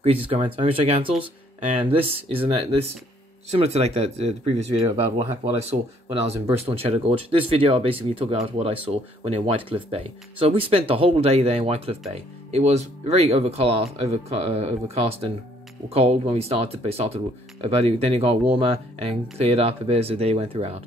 Greetings, comments. I'm Mr. Gantles, and this is an this similar to like the, the previous video about what happened, what I saw when I was in Bristol and Cheddar Gorge. This video I basically took out what I saw when in Whitecliff Bay. So we spent the whole day there in Whitecliff Bay. It was very overcast, over, uh, overcast and cold when we started, but it started, it, then it got warmer and cleared up a bit as the day went throughout.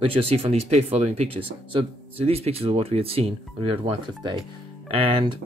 Which you'll see from these following pictures. So, so these pictures are what we had seen when we were at Whitecliff Bay, and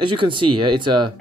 as you can see here, it's a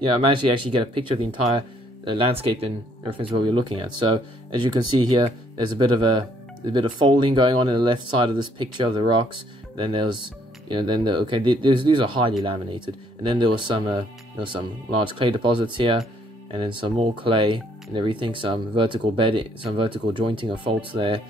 yeah, I managed to actually get a picture of the entire uh, landscape in reference to what we are looking at. So as you can see here, there's a bit of a, a bit of folding going on in the left side of this picture of the rocks. Then there's you know then the, okay these these are highly laminated, and then there was some uh, there was some large clay deposits here, and then some more clay and everything, some vertical bedding, some vertical jointing of faults there,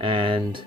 and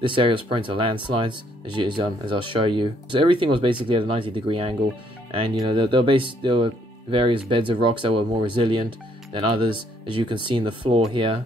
this area was prone to landslides, as, you, as, um, as I'll show you. So everything was basically at a 90 degree angle, and you know there, there, were there were various beds of rocks that were more resilient than others as you can see in the floor here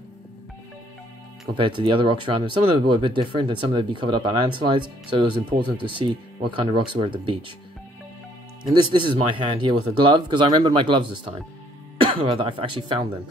compared to the other rocks around them. Some of them were a bit different and some of them would be covered up by landslides so it was important to see what kind of rocks were at the beach. And this this is my hand here with a glove because I remembered my gloves this time. I've actually found them.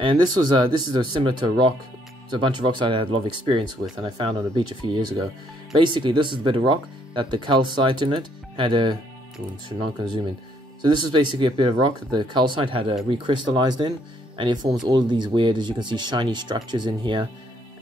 And this was a, this is a similar to a rock it's a bunch of rocks I had a lot of experience with and I found on a beach a few years ago. Basically this is a bit of rock that the calcite in it had a should not zoom in. So this is basically a bit of rock that the calcite had uh, recrystallized in, and it forms all of these weird, as you can see, shiny structures in here,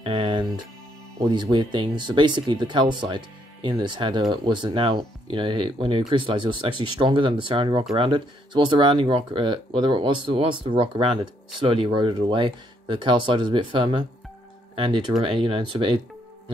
and all these weird things. So basically, the calcite in this had a was now you know it, when it crystallized, it was actually stronger than the surrounding rock around it. So whilst the surrounding rock, uh, well, the, whilst, the, whilst the rock around it slowly eroded away, the calcite was a bit firmer, and it you know so it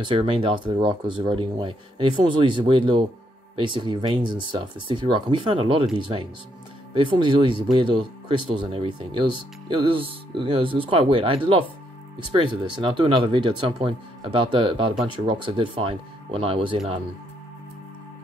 so it remained after the rock was eroding away, and it forms all these weird little basically veins and stuff that stick through rock. And we found a lot of these veins. But it forms these all these weird little crystals and everything. It was it was you know it was, it was quite weird. I had a lot of experience with this, and I'll do another video at some point about the about a bunch of rocks I did find when I was in um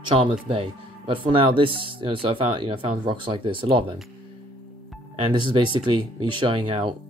Charmouth Bay. But for now, this you know so I found you know found rocks like this, a lot of them. And this is basically me showing how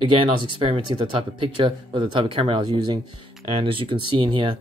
again I was experimenting with the type of picture or the type of camera I was using, and as you can see in here,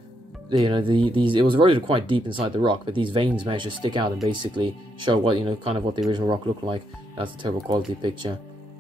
you know the, these it was eroded quite deep inside the rock but these veins managed to stick out and basically show what you know kind of what the original rock looked like. That's a terrible quality picture.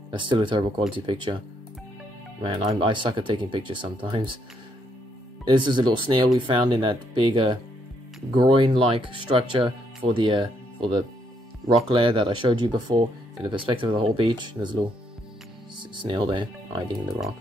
That's still a terrible quality picture. Man I'm, i suck at taking pictures sometimes. This is a little snail we found in that bigger uh, groin like structure for the uh, for the rock layer that I showed you before. In the perspective of the whole beach there's a little snail there hiding in the rock.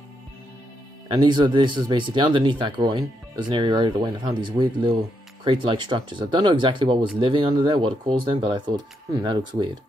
And these are this is basically underneath that groin there's an area eroded away and I found these weird little crate-like structures. I don't know exactly what was living under there, what it caused them, but I thought, hmm, that looks weird.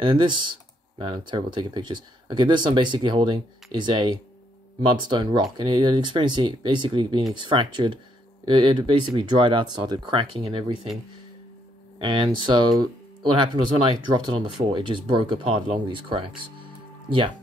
And then this, man, I'm terrible taking pictures. Okay, this I'm basically holding is a mudstone rock, and it, experienced basically being fractured. It basically dried out, started cracking and everything. And so what happened was when I dropped it on the floor, it just broke apart along these cracks. Yeah.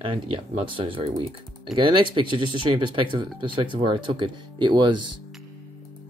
And yeah, mudstone is very weak. Okay, the next picture, just to show you perspective perspective where I took it, it was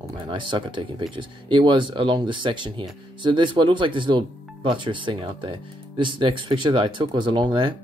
oh man, I suck at taking pictures. It was along this section here. So this what looks like this little buttress thing out there. This next picture that I took was along there,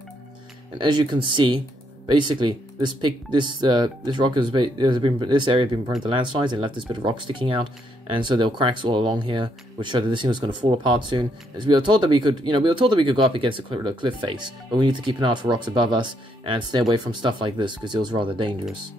and as you can see, basically this pic this uh, this rock has been, been this area has been prone to landslides and left this bit of rock sticking out and so there were cracks all along here which showed that this thing was going to fall apart soon. As we were told that we could you know we were told that we could go up against a cliff, a cliff face but we need to keep an eye out for rocks above us and stay away from stuff like this because it was rather dangerous.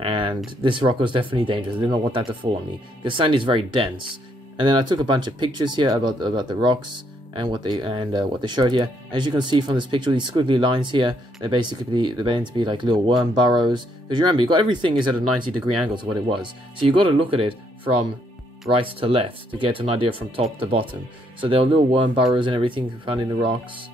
And this rock was definitely dangerous. I didn't want that to fall on me because sand is very dense. And then I took a bunch of pictures here about about the rocks and what they and uh, what they showed here. As you can see from this picture, these squiggly lines here, they're basically they're meant to be like little worm burrows. Because you remember, you got everything is at a 90 degree angle to what it was, so you got to look at it from right to left to get an idea from top to bottom. So there are little worm burrows and everything found in the rocks.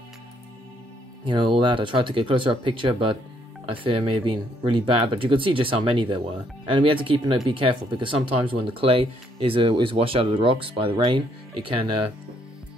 You know all that. I tried to get closer up picture, but I fear it may have been really bad, but you could see just how many there were. And we had to keep you know, be careful because sometimes when the clay is uh, is washed out of the rocks by the rain, it can uh,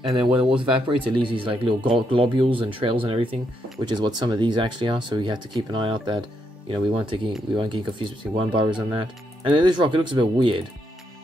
and then when the water evaporates, it leaves these like little globules and trails and everything, which is what some of these actually are. So we have to keep an eye out that you know we won't take we won't get confused between worm burrows and that. And then this rock, it looks a bit weird,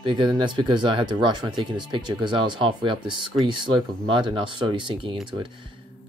because and that's because I had to rush when taking this picture because I was halfway up this scree slope of mud and I was slowly sinking into it.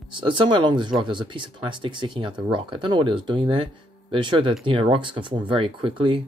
So somewhere along this rock, there was a piece of plastic sticking out the rock. I don't know what it was doing there, but it showed that you know rocks can form very quickly.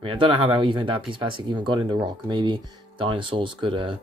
I mean, I don't know how that even that piece of plastic even got in the rock. Maybe dinosaurs could uh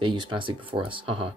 they used plastic before us. Haha.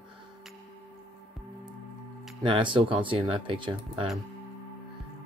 nah, I still can't see in that picture. Um,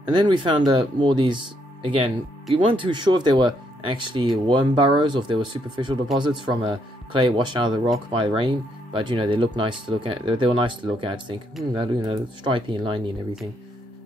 and then we found uh, more these. Again, we weren't too sure if they were actually worm burrows or if they were superficial deposits from a clay washed out of the rock by the rain. But you know, they look nice to look at. They were nice to look at. I Think, hmm, that you know, stripy and liney and everything.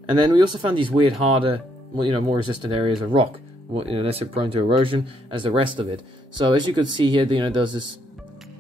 And then we also found these weird, harder, you know, more resistant areas of rock, you know, less prone to erosion as the rest of it. So as you could see here, you know, there's this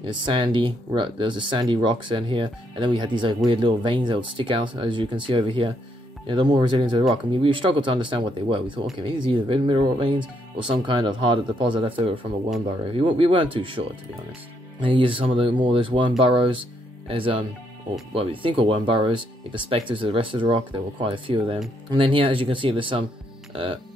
you know, sandy, there's a sandy rocks in here, and then we had these like weird little veins that would stick out, as you can see over here. You know, they're more resilient to the rock. I mean, we struggled to understand what they were. We thought, okay, maybe it's either mineral veins or some kind of harder deposit left over from a worm burrow. We weren't too sure, to be honest. And he uses some of the more of those worm burrows as um or what we think are worm burrows in perspective to the rest of the rock. There were quite a few of them. And then here, as you can see, there's some uh,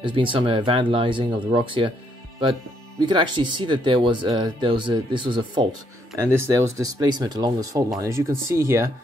there's been some uh, vandalizing of the rocks here, but we could actually see that there was a, there was a this was a fault, and this there was displacement along this fault line. As you can see here,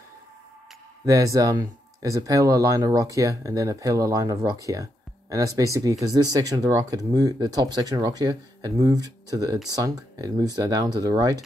there's um there's a paler line of rock here, and then a paler line of rock here. And that's basically because this section of the rock had moved, the top section of rock here had moved to the, it sunk, it moved down to the right,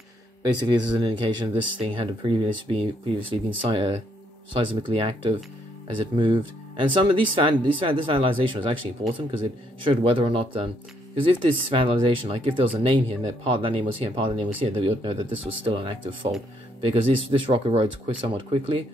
Basically, this is an indication this thing had previously been, previously been uh, seismically active as it moved. And some of these fan, these fan, this vandalization was actually important because it showed whether or not um, because if this vandalization, like if there was a name here and that part of that name was here and part of the name was here, then we would know that this was still an active fault because this this rock erodes somewhat quickly,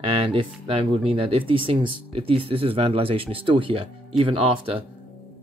and if that would mean that if these things, if these this is vandalization is still here even after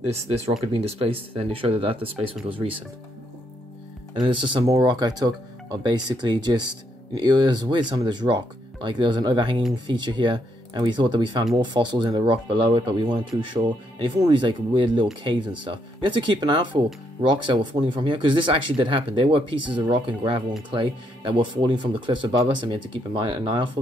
this this rock had been displaced, then it showed that that displacement was recent. And then there's just some more rock I took or basically just it was with some of this rock. Like there was an overhanging feature here, and we thought that we found more fossils in the rock below it, but we weren't too sure. And if all these like weird little caves and stuff. We had to keep an eye out for rocks that were falling from here, because this actually did happen. There were pieces of rock and gravel and clay that were falling from the cliffs above us, and we had to keep an eye, an eye out for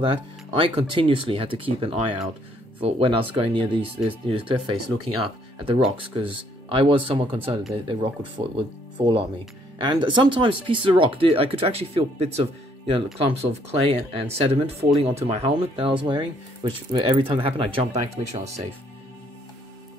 that. I continuously had to keep an eye out for when I was going near these this, this cliff face, looking up at the rocks, because I was somewhat concerned that the, rock would fall, would fall on me. And sometimes pieces of rock, I could actually feel bits of, you know, clumps of clay and sediment falling onto my helmet that I was wearing, which every time that happened, I jumped back to make sure I was safe.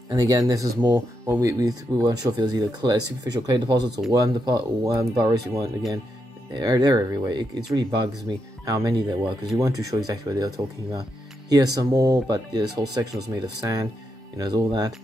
And again, this is more when we, we, we weren't sure if it was either clay, superficial clay deposits or worm deposit or worm burrows. You weren't again, they're, they're everywhere. It, it really bugs me how many there were because we weren't too sure exactly what they were talking about. Here's some more, but this whole section was made of sand. You know, there's all that.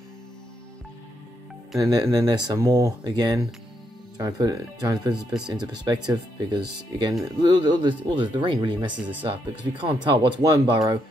And then, and then there's some more again trying to put trying to put this into perspective because again, all the, all the, the rain really messes this up because we can't tell what's worm burrow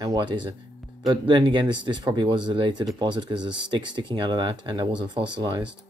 and what isn't. But then again, this this probably was a later deposit because there's stick sticking out of that and that wasn't fossilized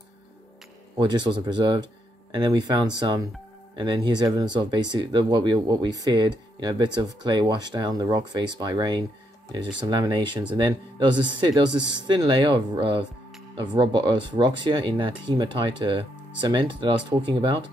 or just wasn't preserved. And then we found some, and then here's evidence of basically what we what we feared. You know, bits of clay washed down the rock face by rain. There's just some laminations, and then there was this there was this thin layer of of of, of rocks here in that hematite. Uh, cement that I was talking about,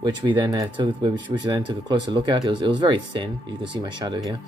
which we then uh, took, which, which we then took a closer look at. It was it was very thin. You can see my shadow here,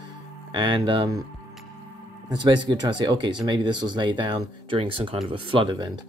and um, it's basically trying to say, okay, so maybe this was laid down during some kind of a flood event.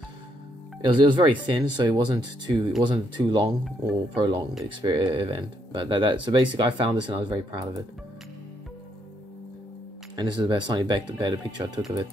It was it was very thin, so it wasn't too it wasn't too long or prolonged experience, event. But that, that so basically, I found this and I was very proud of it. And this is the best better, better picture I took of it.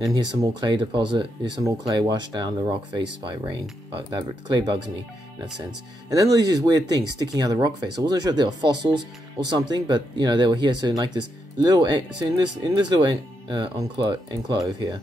And here's some more clay deposit. Here's some more clay washed down the rock face by rain. But that clay bugs me in that sense. And then there's these weird things sticking out of the rock face. I wasn't sure if they were fossils or something, but you know they were here. So in like this little, so in this in this little uh, enclave, here,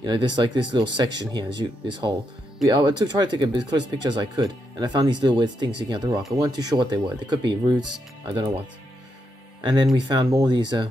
you know this like this little section here, as you this hole. We, I took try to take as close picture as I could, and I found these little weird things sticking out the rock. I wasn't too sure what they were. They could be roots. I don't know what. And then we found more of these uh,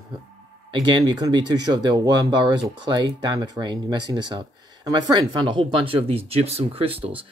Again, we couldn't be too sure if they were worm burrows or clay. Damn it, Rain, you're messing this up. And my friend found a whole bunch of these gypsum crystals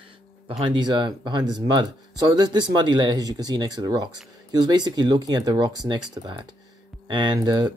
behind these uh behind this mud. So this this muddy layer, as you can see next to the rocks. He was basically looking at the rocks next to that, and uh,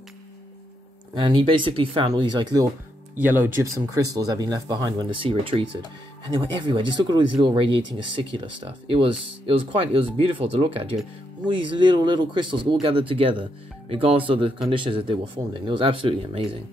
and he basically found all these like little yellow gypsum crystals that had been left behind when the sea retreated, and they were everywhere. Just look at all these little radiating acicular stuff. It was it was quite it was beautiful to look at. You all these little little crystals all gathered together regardless of the conditions that they were formed in. It was absolutely amazing.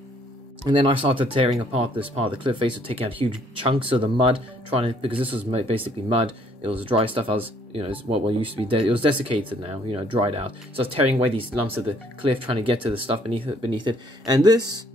And then I started tearing apart this part of the cliff face, of taking out huge chunks of the mud, trying to because this was basically mud. It was dry stuff. I was, you know, what what used to be. it was desiccated now, you know, dried out. So I was tearing away these lumps of the cliff, trying to get to the stuff beneath it. Beneath it, and this,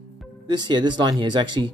this here, this line here is actually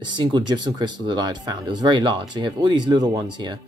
a single gypsum crystal that I had found. It was very large. So you have all these little ones here,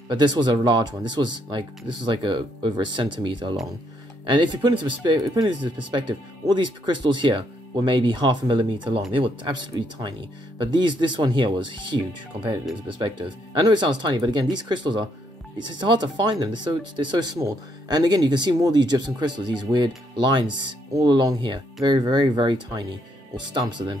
but this was a large one. This was like this was like a over a centimeter long. And if you put into, put it into perspective, all these crystals here were maybe half a millimeter long. They were absolutely tiny. But these, this one here was huge compared to this perspective. I know it sounds tiny, but again, these crystals are, it's, it's hard to find them. They're so, they're so small. And again, you can see more of these gypsum crystals, these weird lines all along here. Very, very, very tiny. Or stumps of them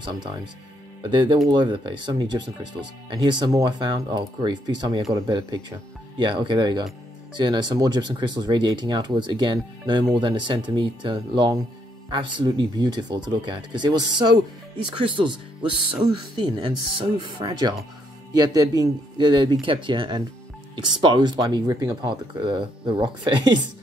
sometimes. But they're, they're all over the place. So many gypsum crystals. And here's some more I found. Oh, grief. Please tell me I got a better picture. Yeah, okay, there you go. So, you know, some more gypsum crystals radiating outwards. Again, no more than a centimeter long. Absolutely beautiful to look at. Because it was so... These crystals were so thin and so fragile. Yet they'd been, they'd been kept here and exposed by me ripping apart the, the rock face.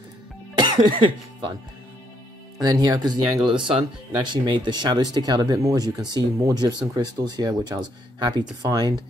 Fun. And then here, because the angle of the sun, it actually made the shadow stick out a bit more. As you can see, more gypsum crystals here, which I was happy to find.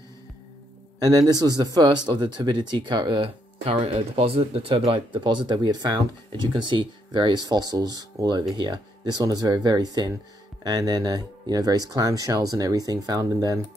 And then this was the first of the turbidity uh, current uh, deposit, the turbidite deposit that we had found. And you can see, various fossils all over here. This one is very, very thin. And then, uh, you know, various clamshells and everything found in them.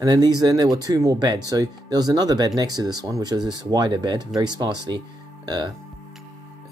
And then these, then there were two more beds. So there was another bed next to this one, which was this wider bed, very sparsely uh,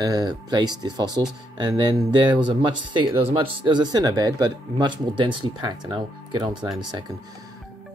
uh, placed the fossils. And then there was a much thick, there was a much, there was a thinner bed, but much more densely packed. And I'll get onto that in a second.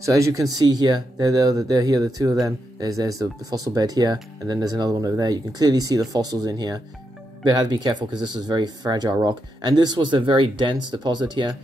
So as you can see here, they're, here, the two of them. There's, there's the, fossil bed here, and then there's another one over there. You can clearly see the fossils in here. But I had to be careful because this was very fragile rock. And this was a very dense deposit here.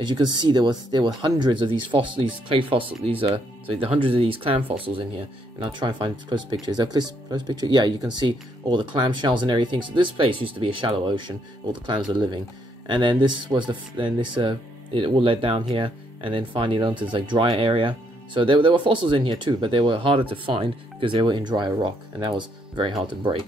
As you can see, there was there were hundreds of these fossils, these clay fossils, these uh, the hundreds of these clam fossils in here. And I'll try and find close pictures. Is close, close picture? Yeah, you can see all the clam shells and everything. So this place used to be a shallow ocean. All the clams were living. And then this was the then this uh, it all led down here and then finally onto this like drier area. So there, there were fossils in here too, but they were harder to find because they were in drier rock, and that was very hard to break.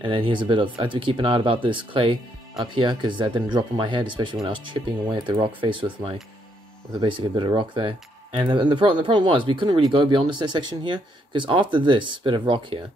And then here's a bit of, I had to keep an eye out about this clay up here because that didn't drop on my head, especially when I was chipping away at the rock face with my, with a basically a bit of rock there. And the, and the, problem, the problem was we couldn't really go beyond this section here because after this bit of rock here,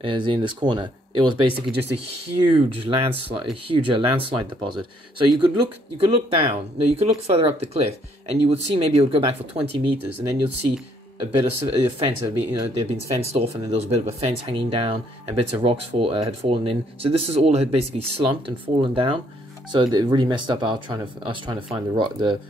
is in this corner, it was basically just a huge landslide, a huge uh, landslide deposit. So you could look, you could look down, no, you could look further up the cliff, and you would see maybe it would go back for 20 meters, and then you'd see a bit of a fence had been, you know, they'd been fenced off, and then there was a bit of a fence hanging down, and bits of rocks fall, uh, had fallen in. So this is all had basically slumped and fallen down. So it really messed up our trying to us trying to find the rock, the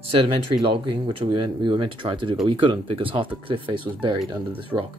sedimentary logging, which we went, we were meant to try to do, but we couldn't because half the cliff face was buried under this rock.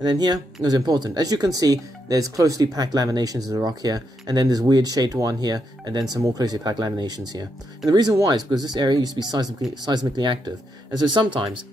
And then here is important. As you can see, there's closely packed laminations in the rock here, and then there's weird shaped one here, and then some more closely packed laminations here. And the reason why is because this area used to be seismically, seismically active. And so sometimes,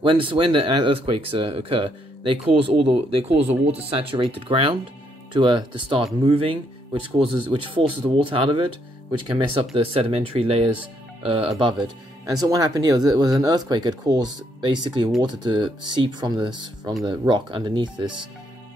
when, when the earthquakes uh, occur, they cause all the they cause the water saturated ground to uh, to start moving, which causes which forces the water out of it, which can mess up the sedimentary layers uh, above it. And so what happened here was, it was an earthquake that caused basically water to seep from this from the rock underneath this,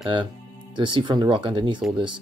uh, to seep from the rock underneath all this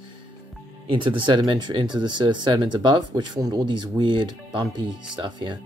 into the sediment into the sediment above, which formed all these weird bumpy stuff here.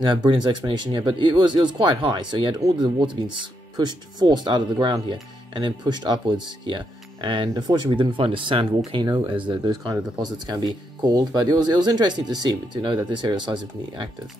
Now, brilliant explanation here, but it was it was quite high, so you had all the water being pushed, forced out of the ground here, and then pushed upwards here. And unfortunately, we didn't find a sand volcano, as the, those kind of deposits can be called. But it was it was interesting to see to know that this area is seismically active.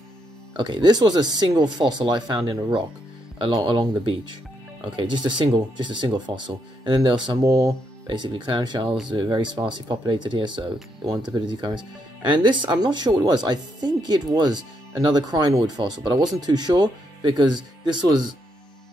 Okay, this was a single fossil I found in a rock along along the beach. Okay, just a single just a single fossil. And then there were some more basically clamshells, uh, very sparsely populated here, so the one turbidity currents. And this, I'm not sure what it was. I think it was another crinoid fossil, but I wasn't too sure because this was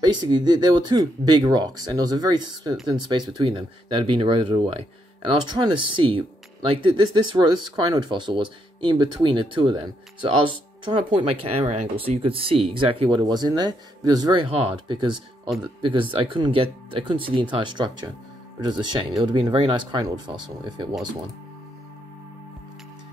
basically there were two big rocks and there was a very thin space between them that had been eroded away. And i was trying to see like this this this crinoid fossil was in between the two of them. So i was trying to point my camera angle so you could see exactly what it was in there. But it was very hard because the, because i couldn't get i couldn't see the entire structure which is a shame. It would have been a very nice crinoid fossil if it was one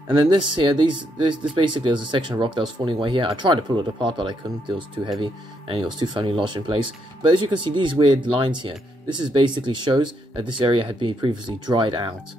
and then this here, these this, this basically is a section of rock that was falling away here. I tried to pull it apart, but I couldn't. It was too heavy, and it was too firmly lodged in place. But as you can see, these weird lines here, this is basically shows that this area had been previously dried out.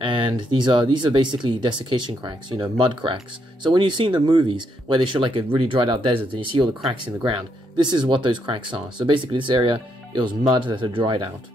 And these are these are basically desiccation cracks, you know, mud cracks. So when you've seen the movies where they show like a really dried out desert and you see all the cracks in the ground, this is what those cracks are. So basically, this area it was mud that had dried out.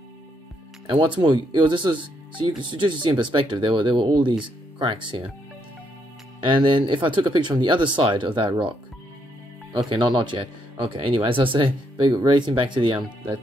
And what's more, it was this was so you so just to see in perspective, there were there were all these cracks here. And then if I took a picture from the other side of that rock, okay, not not yet. Okay, anyway, as I say, relating back to the um that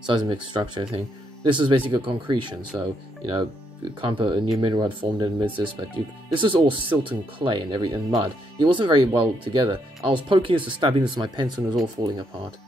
seismic structure thing. This is basically a concretion, so you know a new mineral had formed in this, but you, this is all silt and clay and everything and mud. It wasn't very well together. I was poking this and stabbing this with my pencil and it was all falling apart.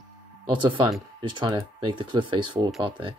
Lots of fun, just trying to make the cliff face fall apart there.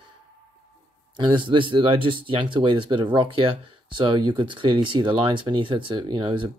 And this, this, I just yanked away this bit of rock here, so you could clearly see the lines beneath it. So, you know, there's a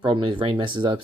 problem is rain messes up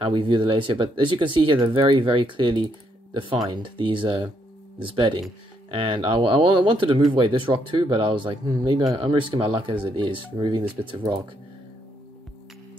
how we view the layers here. But as you can see here, they're very, very clearly defined, these, uh, this bedding. And I, I, wanted to move away this rock too, but I was like, hmm, maybe I, am risking my luck as it is, removing this bit of rock.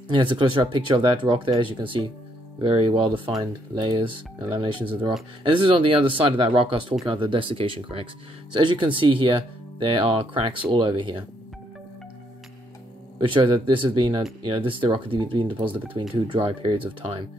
Yeah, it's a closer up picture of that rock there, as you can see. Very well defined layers and laminations of the rock. And this is on the other side of that rock I was talking about, the desiccation cracks. So as you can see here, there are cracks all over here. Which shows that this has been a, you know, this is the rock being deposited between two dry periods of time.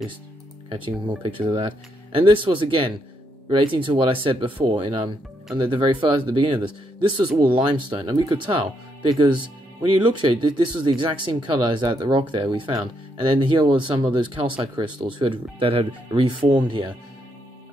Just catching more pictures of that. And this was again relating to what I said before in um on the, the very first the beginning of this. This was all limestone, and we could tell because when you looked at it, this was the exact same color as that the rock there we found. And then here was some of those calcite crystals had that had reformed here.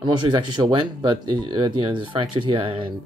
I'm not sure exactly sure when, but it, uh, you know, it's fractured here and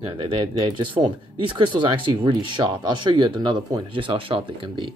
know, they, they, they just formed. These crystals are actually really sharp. I'll show you at another point just how sharp they can be.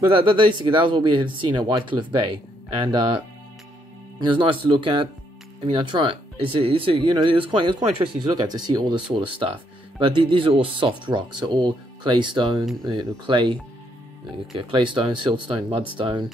But, that, basically, that was what we had seen at Whitecliff Bay. And uh, it was nice to look at. I mean, I try. It's, it's you know, it was quite it was quite interesting to look at to see all this sort of stuff. But th these are all soft rocks, so all claystone, you know, clay, uh, claystone, uh, uh, siltstone, mudstone,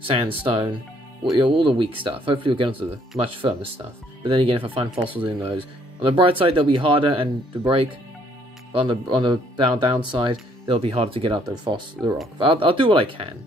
sandstone, all, you know, all the weak stuff. Hopefully, we'll get onto the much firmer stuff. But then again, if I find fossils in those, on the bright side, they'll be harder and to break. On the on the down downside, they'll be harder to get out the fossil the rock. I'll, I'll do what I can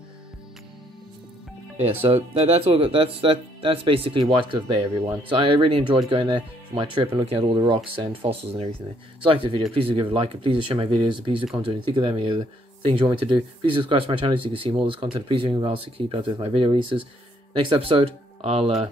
yeah, so that, that's all. That's that. That's basically Whitecliff Bay, everyone. So I really enjoyed going there for my trip and looking at all the rocks and fossils and everything there. So like the video, please do give it a like, and please do share my videos, and please do comment and think of them any other things you want me to do. Please subscribe to my channel so you can see more of this content. Please ring the bell to keep up with my video releases. Next episode, I'll uh,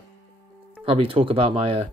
probably talk about my uh,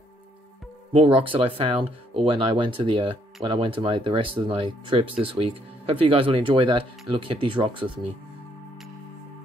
more rocks that I found, or when I went to the uh, when I went to my the rest of my trips this week. Hopefully, you guys will enjoy that and look at these rocks with me.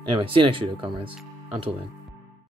Anyway, see you next video, comrades. Until then.